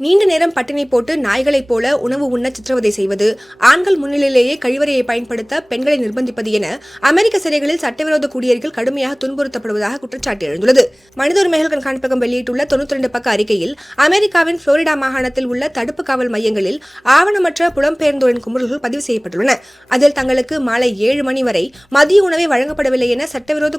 நீண்ட நேரம் பட்டினி போட்டு நாய்களைப் போல உணவு உண்ண சித்திரவதை செய்வது ஆண்கள் முன்னிலையிலேயே கழிவறையை பயன்படுத்த பெண்களை நிர்பந்திப்பது என அமெரிக்க சிறைகளில் சட்டவிரோத குடியேறிகள் கடுமையாக துன்புறுத்தப்படுவதாக குற்றச்சாட்டு எழுந்துள்ளது. மனித உரிமைகள் கண்காணிப்பகம் வெளியிட்டுள்ள தொண்ணூத்தி ரெண்டு பக்க அறிக்கையில் அமெரிக்காவின் புளோரிடா மாகாணத்தில் உள்ள தடுப்பு காவல் மையங்களில் ஆவணமற்ற புலம்பெயர்ந்தோரின் குமுறல்கள் பதிவு செய்யப்பட்டுள்ளன. அதில் தங்களுக்கு மாலை ஏழு மணி வரை மதிய உணவை வழங்கப்படவில்லை என சட்டவிரோத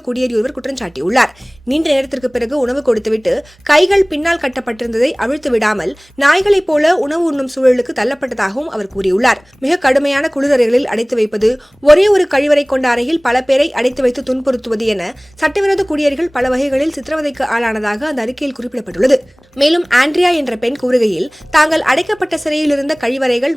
குடியேறி ஒருவர் குற்றம் சாட்டியுள்ளார் நீண்ட நேரத்திற்கு பிறகு உணவு கொடுத்துவிட்டு கைகள் பின்னால் கட்டப்பட்டிருந்ததை அவிழ்த்து விடாமல் நாய்களைப் போல உணவு உண்ணும் சூழலுக்கு தள்ளப்பட்டதாகவும் அவர் கூறியுள்ளார். மிக கடுமையான குளிரறைகளில் அடைத்து வைப்பது ஒரே ஒரு கழிவறை கொண்ட அறையில் பல பேரை அடைத்து வைத்து துன்புறுத்துவது என சட்டவிரோத குடியேறிகள் பல வகைகளில் சித்திரவதைக்கு ஆளானதாக அந்த அறிக்கையில் குறிப்பிடப்பட்டுள்ளது. மேலும் ஆண்ட்ரியா என்ற பெண் கூறுகையில் தாங்கள் அடைக்கப்பட்ட சிறையில் இருந்த கழிவறைகள்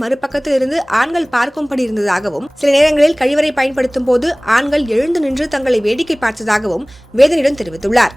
மறுபக்கத்தில் இருந்து ஆண்கள் பார்க்கும்படி இருந்ததாகவும் சில நேரங்களில் கழிவறை பயன்படுத்தும் போது ஆண்கள் எழுந்து நின்று தங்களை வேடிக்கை பார்த்ததாகவும் வேதனையுடன் தெரிவித்துள்ளார்.